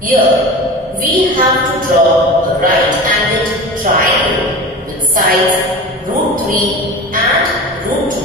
Here, we have to draw a right-angled triangle with sides root 3 and root 2,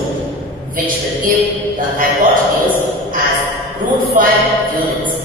which will give the hypotenuse as root 5 units.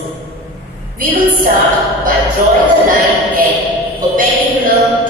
We will start by drawing a line A perpendicular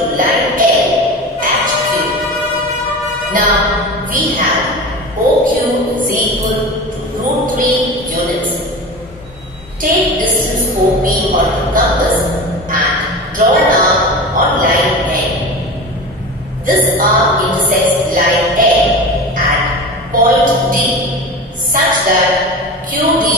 arm intersects line A at point D such that QD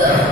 Yeah.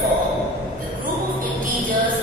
form the group of integers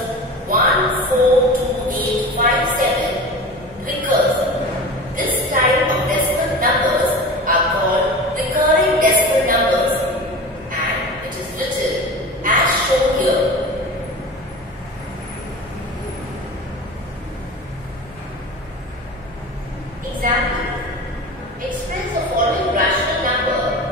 1, 4, 2, 8, 5, 7.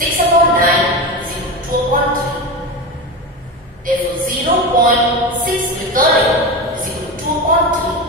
6 upon 9 is equal to upon 3. Therefore 0.6 recurring is equal to two upon three,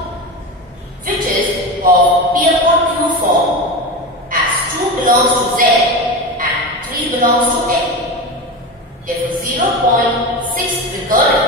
which is of P upon Q form as 2 belongs to Z and 3 belongs to N. Therefore 0.6 recurring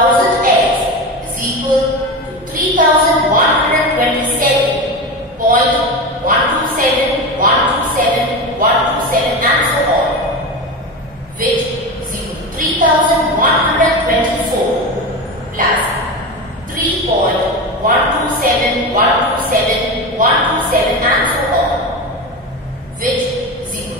1000x is equal to 3001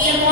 pierde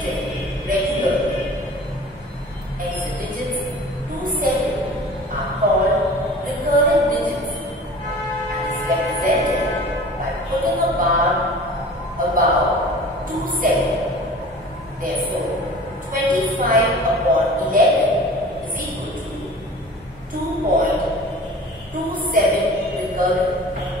Obrigado.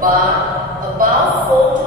Bar above 428571.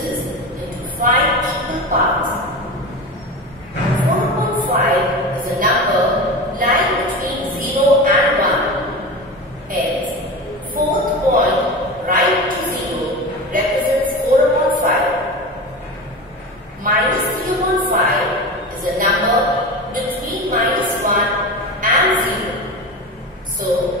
So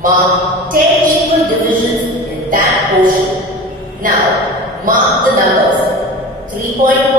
Mark 10 equal divisions in that portion. Now, mark the numbers 3.1,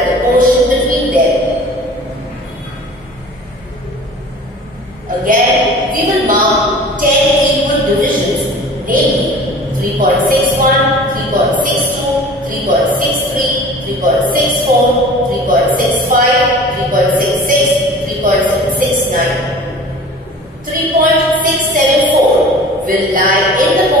11.674 will lie in the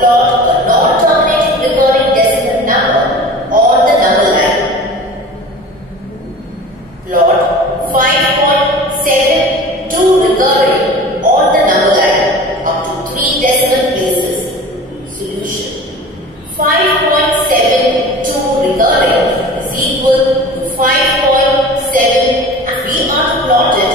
God